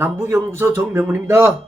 남북연구소 정명훈입니다.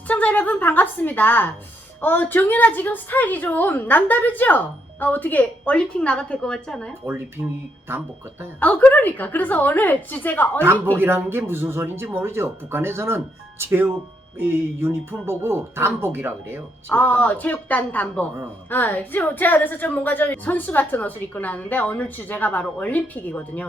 시청자 여러분 반갑습니다. 어, 정윤아 지금 스타일이 좀 남다르죠? 어, 어떻게 올림픽 나가 될 것 같지 않아요? 올림픽이 단복 같다. 야. 어, 그러니까. 그래서 오늘 주제가 올림픽. 단복이라는 게 무슨 소리인지 모르죠. 북한에서는 체육 이 유니폼 보고 단복이라 그래요. 체육 어. 체육단 단복. 어. 어, 지금 제가 그래서 좀 뭔가 좀 선수 같은 옷을 입고 나왔는데 오늘 주제가 바로 올림픽이거든요.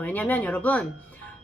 왜냐면 여러분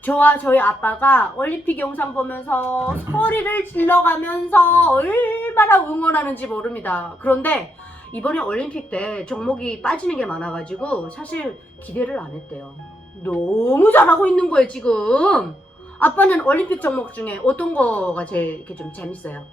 저와 저희 아빠가 올림픽 영상 보면서 소리를 질러가면서 얼마나 응원하는지 모릅니다. 그런데 이번에 올림픽 때 종목이 빠지는 게 많아가지고 사실 기대를 안 했대요. 너무 잘하고 있는 거예요 지금. 아빠는 올림픽 종목 중에 어떤 거가 제일 이렇게 좀 재밌어요?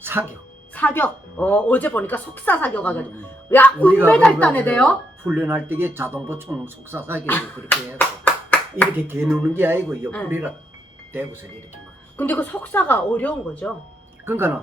사격. 사격. 어, 어제 보니까 속사 사격하거든. 음. 야, 우리가 은메달 그- 따내대요? 그 훈련할 때게 자동보 총 속사사격을 그렇게 해서 이렇게 개누는 게 아니고 옆구리를 대고서 이렇게 막. 근데 그 속사가 어려운 거죠. 그러니까는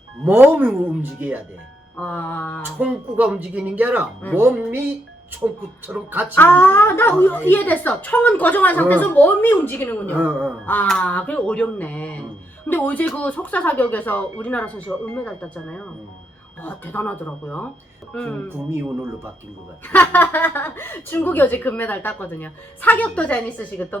몸이 움직여야 돼. 아, 총구가 움직이는 게 아니라 응. 몸이 총구처럼 같이. 아, 나 움직이는 거야. 이- 이해됐어. 총은 고정한 상태에서 어. 몸이 움직이는군요. 어, 어. 아, 그게 어렵네. 음, 근데 어제 그 속사 사격에서 우리나라 선수가 은메달 땄잖아요. 음. 아, 대단하더라고요. 음. 구미 오늘로 바뀐 것 같아. 중국이 어제 금메달 땄거든요. 사격도 재밌으시고 또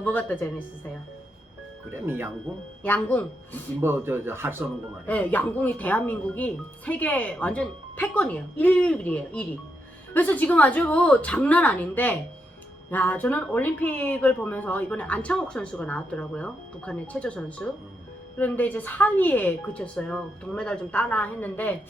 뭐가 또 재밌으세요? 그러면 양궁 양궁. 뭐저저할 쏘는 거 말이야. 예, 양궁이 대한민국이 세계 완전 패권이에요. 1위예요, 1위. 그래서 지금 아주 뭐 장난 아닌데, 야, 저는 올림픽을 보면서 이번에 안창욱 선수가 나왔더라고요. 북한의 체조 선수. 음. 그런데 이제 4위에 그쳤어요. 동메달 좀 따나 했는데,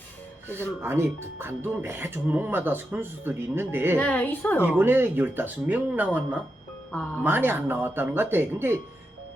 요즘. 아니 북한도 매 종목마다 선수들이 있는데 네, 있어요. 이번에 15명 나왔나? 아, 많이 안 나왔다는 것 같아. 근데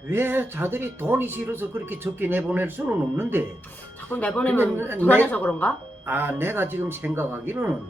왜 자들이 돈이 싫어서 그렇게 적게 내보낼 수는 없는데 자꾸 내보내면 불안해서 그런가? 아 내가 지금 생각하기로는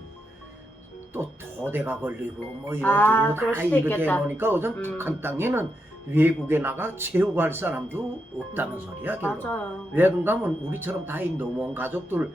또 토대가 걸리고 뭐 아, 이렇게 그럴 다 수도 이렇게 있겠다. 해놓으니까 우선 음. 북한 땅에는 외국에 나가 체육할 사람도 없다는 음, 소리야 결국. 맞아요. 왜 그런가 하면 우리처럼 다이 넘어온 가족들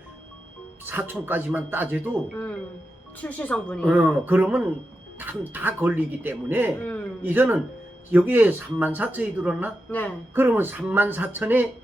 사촌까지만 따져도 음, 출시 성분이. 어, 그러면 다, 다 걸리기 때문에 음, 이제는 여기에 3만 4천이 들었나? 네. 그러면 3만 4천에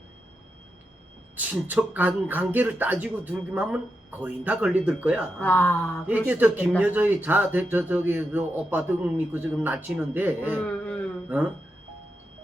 친척 관, 관계를 따지고 들기만 하면 거의 다 걸리들 거야. 아, 그럴 이게 수도 저 있겠다. 김여저의 자, 저, 저기, 그 오빠 등 믿고 지금 날치는데, 음, 음. 어?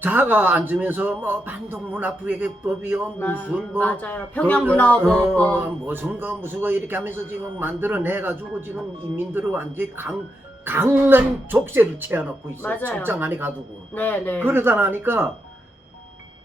자가 앉으면서 뭐 반동문화부회계법이요, 무슨 뭐. 맞아요. 평양 그, 문화법. 어, 어, 무슨 거 무슨 거 이렇게 하면서 지금 만들어내 가지고 지금 인민들을 완전히 강 강난 족쇄를 채워놓고 있어 맞아요. 책장 안에 가두고 네, 네. 그러다 나니까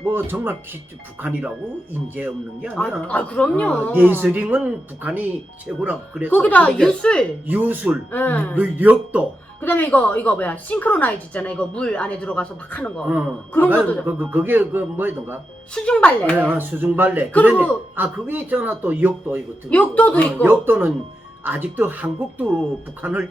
뭐 정말 기- 북한이라고 인재 없는 게 아니야. 아, 아, 그럼요. 어, 예술인은 북한이 최고라고 그랬어. 거기다 유술. 유술, 응. 유- 역도. 그다음에 이거 이거 뭐야? 싱크로나이즈 있잖아. 이거 물 안에 들어가서 막 하는 거. 어. 그런 아, 것도 그, 그, 그게 그 뭐였던가? 수중 발레. 어, 수중 발레. 그리고- 그런데 아 그게 있잖아 또 역도 이거. 역도도 있고. 역도는 아직도 한국도 북한을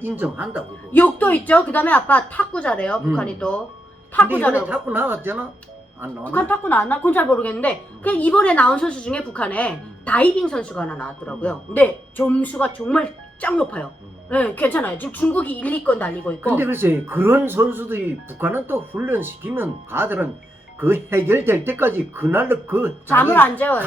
인정한다고. 그거. 욕도 있죠. 그다음에 아빠 탁구 잘해요. 북한이 음. 또 근데 탁구 이번에 잘하고. 탁구 나왔잖아. 안 나왔나? 북한 탁구 나왔나? 그건 잘 모르겠는데 음. 그 이번에 나온 선수 중에 북한에 음. 다이빙 선수가 하나 나왔더라고요. 근데 점수가 정말 짱 높아요. 음. 네, 괜찮아요. 지금 중국이 1, 2권 달리고 있고. 근데 글쎄 그런 선수들이 북한은 또 훈련시키면 가들은 그 해결될 때까지 그날로 그 잠을 자기 안 재워요.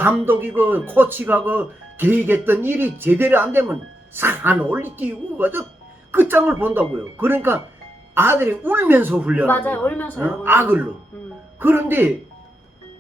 감독이 그 코치가 그 계획했던 일이 제대로 안 되면 산 올리 뛰고 가서 끝장을 본다고요. 그러니까 아들이 울면서 훈련하는 맞아요. 울면서요. 어? 악을로. 음. 그런데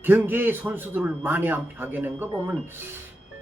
경기에 선수들을 많이 안 파견한 거 보면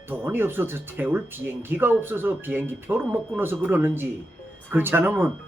돈이 없어서 태울 비행기가 없어서 비행기 표를 못 끊어서 그러는지 그렇지 않으면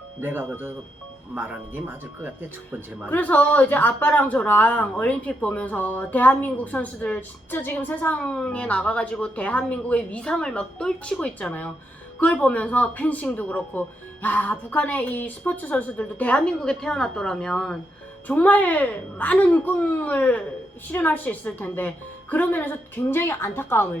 내가 그저 말하는 게 맞을 것 같아 첫 번째 말. 그래서 이제 아빠랑 저랑 올림픽 보면서 대한민국 선수들 진짜 지금 세상에 나가가지고 대한민국의 위상을 막 떨치고 있잖아요. 그걸 보면서 펜싱도 그렇고, 야, 북한의 이 스포츠 선수들도 대한민국에 태어났더라면 정말 많은 꿈을 실현할 수 있을 텐데, 그런 면에서 굉장히 안타까움을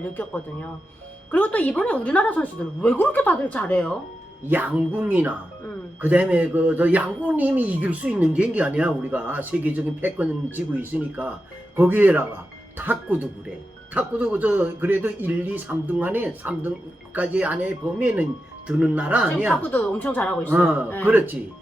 느꼈거든요. 그리고 또 이번에 우리나라 선수들은 왜 그렇게 다들 잘해요? 양궁이나 음. 그다음에 그 저 양궁님이 이길 수 있는 게 아니야 우리가 세계적인 패권 지고 있으니까 거기에다가 탁구도 그래. 탁구도 그저 그래도 1, 2, 3등 안에 3등까지 안에 보면은 드는 나라 지금 아니야. 탁구도 엄청 잘하고 있어요. 어, 네. 그렇지.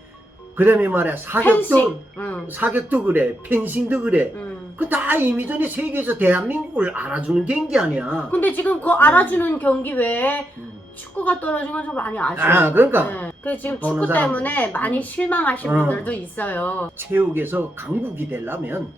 그다음에 말이야 사격도 펜싱. 응. 사격도 그래 펜싱도 그래 응. 그 다 이미 전에 세계에서 대한민국을 알아주는 경기 아니야. 근데 지금 그 알아주는 경기 외에 음. 축구가 떨어진 건 좀 많이 아쉬워요. 아 그러니까 네. 그 지금 보는 축구 사람들. 때문에 많이 실망하신 어. 분들도 있어요. 체육에서 강국이 되려면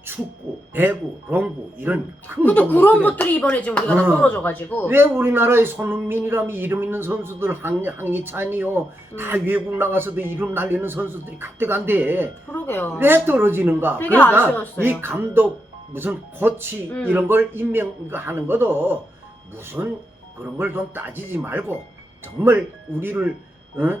축구, 배구, 롱구 이런 근데 항 그런 것들이 이번에 지금 우리가 다 어. 떨어져가지고 왜 우리나라의 손흥민이라면 이름 있는 선수들 항, 항이찬이요 다 음. 외국 나가서도 이름 날리는 선수들이 가득한데 그러게요. 왜 떨어지는가? 되게 그러니까 아쉬웠어요. 이 감독 무슨 코치 음. 이런 걸 임명하는 것도 무슨 그런 걸 좀 따지지 말고 정말 우리를 어?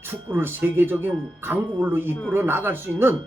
축구를 세계적인 강국으로 이끌어 음. 나갈 수 있는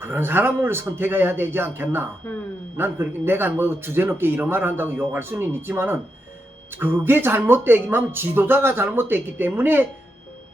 그런 사람을 선택해야 되지 않겠나? 음. 난 그렇게 내가 뭐 주제넘게 이런 말을 한다고 욕할 수는 있지만은 그게 잘못되기만 지도자가 잘못됐기 때문에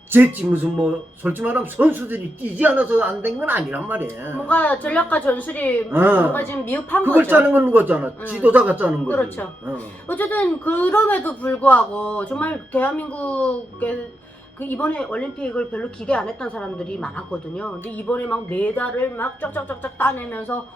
졌지 무슨 뭐 솔직히 말하면 선수들이 뛰지 않아서 안 된 건 아니란 말이야. 뭔가 전략과 전술이 어. 뭔가 지금 미흡한 그걸 거죠. 짜는 건 누구잖아. 음. 지도자가 짜는 거지. 그렇죠. 어. 어쨌든 그럼에도 불구하고 정말 대한민국의 그 이번에 올림픽을 별로 기대 안 했던 사람들이 많았거든요. 근데 이번에 막 메달을 막 쩍쩍쩍쩍 따내면서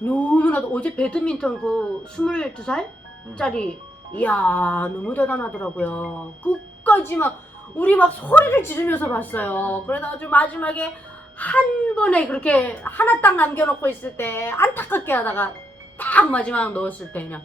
너무나도 어제 배드민턴 그 22살짜리 이야 너무 대단하더라고요. 끝까지 막 우리 막 소리를 지르면서 봤어요. 그래가지고 마지막에 한 번에 그렇게 하나 딱 남겨놓고 있을 때 안타깝게 하다가 딱 마지막 넣었을 때 그냥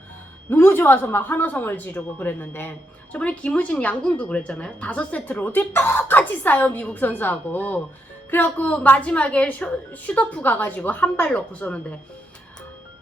너무 좋아서 막 환호성을 지르고 그랬는데 저번에 김우진 양궁도 그랬잖아요. 다섯 세트를 어떻게 똑같이 싸요 미국 선수하고. 그래갖고 마지막에 슈, 슈더프 가가지고 한 발 넣고 쏘는데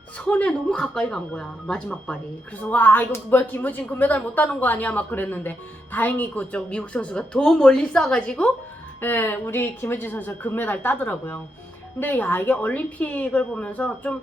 손에 너무 가까이 간 거야 마지막 발이. 그래서 와 이거 뭐야 김우진 금메달 못 따는 거 아니야 막 그랬는데 다행히 그쪽 미국 선수가 더 멀리 쏴가지고 예, 우리 김우진 선수 금메달 따더라고요. 근데 야 이게 올림픽을 보면서 좀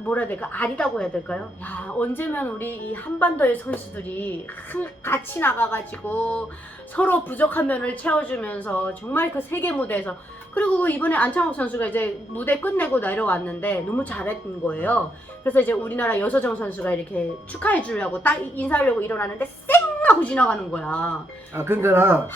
뭐라 해야 될까 아리라고 해야 될까요? 야 언제면 우리 이 한반도의 선수들이 한- 같이 나가가지고 서로 부족한 면을 채워주면서 정말 그 세계 무대에서 그리고 이번에 안창욱 선수가 이제 무대 끝내고 내려왔는데 너무 잘했던 거예요. 그래서 이제 우리나라 여서정 선수가 이렇게 축하해 주려고 딱 인사하려고 일어나는데 쌩 하고 지나가는 거야. 아 그러니까 나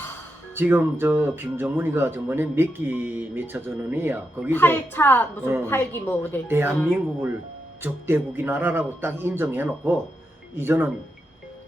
지금 저 김정은이가 저번에 몇기 몇차 전원이야 거기서 8차 무슨 어. 8기 뭐 어디 대한민국을 적대국이 나라라고 딱 인정해놓고 이전은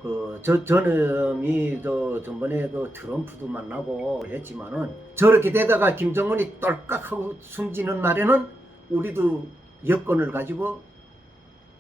그저 저놈이 저 전번에 그 트럼프도 만나고 했지만은 저렇게 되다가 김정은이 떨깍하고 숨지는 날에는 우리도 여건을 가지고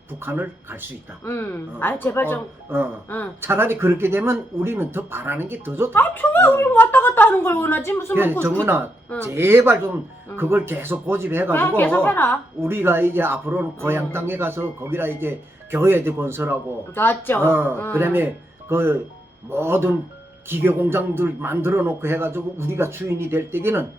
북한을 갈 수 있다. 음, 어, 아 제발 좀, 어, 어. 응. 차라리 그렇게 되면 우리는 더 바라는 게 더 좋다. 아, 좋아, 우리 왔다 갔다 하는 걸 원하지 무슨 그래서 뭐 그- 정은아 응. 제발 좀 응. 그걸 계속 고집해가지고 계속 해라. 우리가 이제 앞으로는 고향 응. 땅에 가서 거기다 이제 교회도 건설하고 맞죠. 어, 응. 그다음에 그 모든 기계 공장들 만들어 놓고 해가지고 우리가 주인이 될 때에는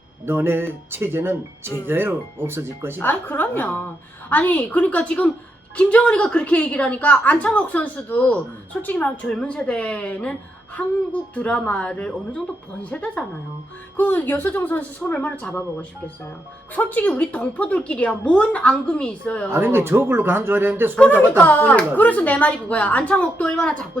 너네 체제는 제대로 없어질 것이다. 아니 그럼요. 아니 그러니까 지금 김정은이가 그렇게 얘기를 하니까 안창욱 선수도 음. 솔직히 말하면 젊은 세대는 한국 드라마를 어느 정도 본 세대잖아요. 그 여서정 선수 손 얼마나 잡아보고 싶겠어요. 솔직히 우리 동포들끼리야 뭔 앙금이 있어요. 아 근데 저걸로 간 줄 알았는데 손잡아 딱 그러니까. 그래서 내 말이 그거야 안창욱도 얼마나 잡고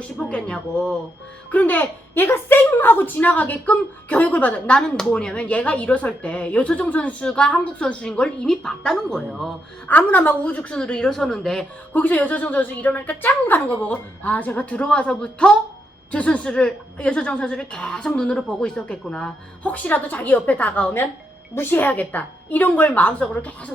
싶었겠냐고 그런데 얘가 쌩 하고 지나가게끔 교육을 받아 나는 뭐냐면 얘가 일어설 때 여서정 선수가 한국 선수인 걸 이미 봤다는 거예요 아무나 막 우후죽순으로 일어서는데 거기서 여서정 선수 일어나니까 짱 가는 거 보고 아 제가 들어와서부터 저 선수를 여서정 선수를 계속 눈으로 보고 있었겠구나 혹시라도 자기 옆에 다가오면 무시해야겠다 이런 걸 마음속으로 계속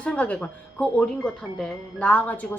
생각했구나 그 어린 것 한데 나와가지고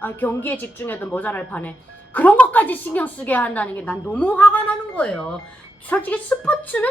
아, 경기에 집중해도 모자랄 판에 그런 것까지 신경 쓰게 한다는 게 난 너무 화가 나는 거예요. 솔직히 스포츠는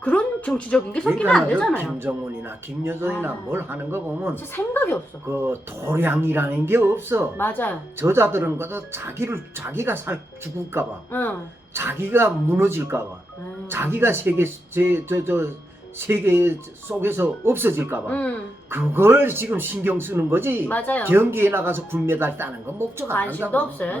그런 정치적인 게 섞이면 안 되잖아요. 김정은이나 김여정이나 아. 뭘 하는 거 보면 진짜 생각이 없어. 그 도량이라는 게 없어. 맞아요. 저자들은 그저 자기를 자기가 살 죽을까 봐, 응. 자기가 무너질까봐, 음. 자기가 세계 제저저 세계 속에서 없어질까봐 응. 그걸 지금 신경 쓰는 거지. 맞아요. 경기에 나가서 금메달 따는 건 목적 안 관심도 한다고. 없어요, 어.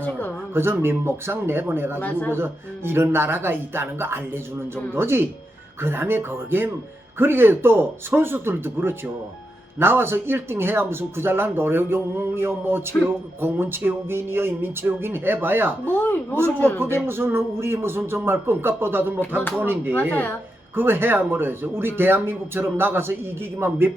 지금. 그저 면목상 내보내가지고 맞아. 그저 음. 이런 나라가 있다는 거 알려주는 정도지. 그 다음에 거기에 그러게 또 선수들도 그렇죠. 나와서 1등 해야 무슨 구잘난 노력용이요 뭐 체육 공군 체육인이요 인민 체육인 해봐야 뭘, 뭘 무슨 뭐 주는데. 그게 무슨 우리 무슨 정말 껌값보다도 못한 맞아. 돈인데 맞아요. 그거 해야 뭐래서 우리 음. 대한민국처럼 나가서 이기기만 몇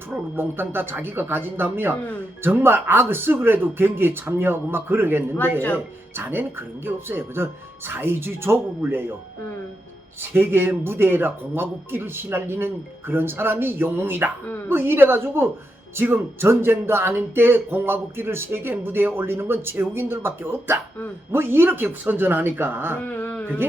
프로를 몽땅 다 자기가 가진다면 음. 정말 정말 악을 쓰그래도 경기에 참여하고 막 그러겠는데 맞죠. 자네는 그런 게 없어요. 그저 사회주의 조국을 내요. 음. 세계 무대에라 공화국기를 휘날리는 그런 사람이 영웅이다. 음. 뭐 이래가지고 지금 전쟁도 아닌 때 공화국기를 세계 무대에 올리는 건 제국인들밖에 없다. 음. 뭐 이렇게 선전하니까 음. 그게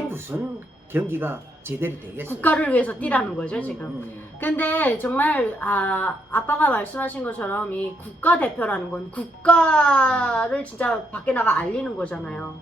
무슨 경기가 제대로 되겠어요. 국가를 위해서 뛰라는 거죠 지금. 음. 근데 정말 아 아빠가 말씀하신 것처럼 이 국가 대표라는 건 국가를 진짜 밖에 나가 알리는 거잖아요.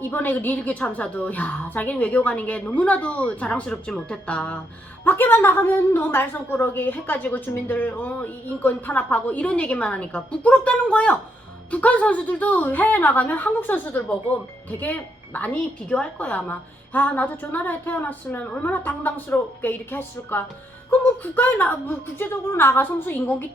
이번에 그 리르규 참사도 야 자기는 외교관인 게 너무나도 자랑스럽지 못했다. 밖에만 나가면 너 말썽꾸러기 해가지고 주민들 어, 이- 인권 탄압하고 이런 얘기만 하니까 부끄럽다는 거예요. 북한 선수들도 해외 나가면 한국 선수들 보고 되게 많이 비교할 거야 아마. 야 나도 저 나라에 태어났으면 얼마나 당당스럽게 이렇게 했을까. 그럼 뭐 국가에 나, 뭐 국제적으로 나가 선수 인공기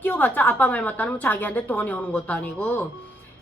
뛰어봤자 아빠 말 맞다는 뭐 자기한테 돈이 오는 것도 아니고.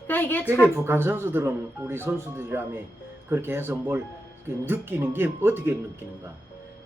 그러니까 이게 그게 참 북한 선수들은 우리 선수들이라면 그렇게 해서 뭘 느끼는 게 어떻게 느끼는가?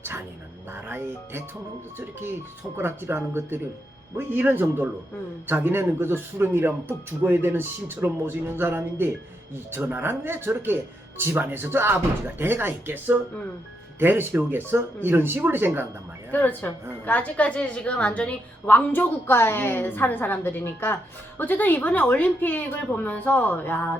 자네는 나라의 대통령도 저렇게 손가락질하는 것들을 뭐 이런 정도로 음, 자기네는 그저 수령이라면 푹 죽어야 되는 신처럼 모시는 사람인데 이 저 나라는 왜 저렇게 집안에서 저 아버지가 대가 있겠어? 음, 대를 세우겠어? 음. 이런 식으로 생각한단 말이야. 그렇죠. 어. 그러니까 아직까지 지금 완전히 왕조 국가에 음. 사는 사람들이니까 어쨌든 이번에 올림픽을 보면서 야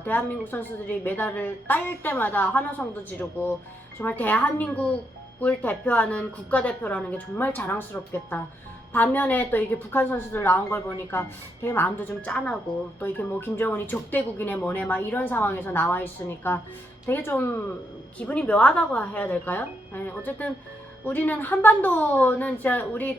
대한민국 선수들이 메달을 딸 때마다 환호성도 지르고 정말 대한민국을 대표하는 국가 대표라는 게 정말 자랑스럽겠다. 반면에 또 이게 북한 선수들 나온 걸 보니까 되게 마음도 좀 짠하고 또 이게 뭐 김정은이 적대국이네 뭐네 막 이런 상황에서 나와 있으니까 되게 좀 기분이 묘하다고 해야 될까요? 네, 어쨌든 우리는 한반도는 진짜 우리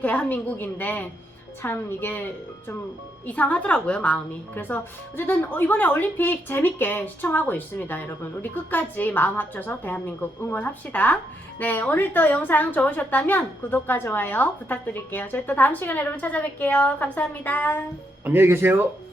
대한민국인데 참 이게 좀 이상하더라고요 마음이. 그래서 어쨌든 어, 이번에 올림픽 재밌게 시청하고 있습니다 여러분. 우리 끝까지 마음 합쳐서 대한민국 응원합시다. 네 오늘 또 영상 좋으셨다면 구독과 좋아요 부탁드릴게요. 저희 또 다음 시간에 여러분 찾아뵐게요. 감사합니다. 안녕히 계세요.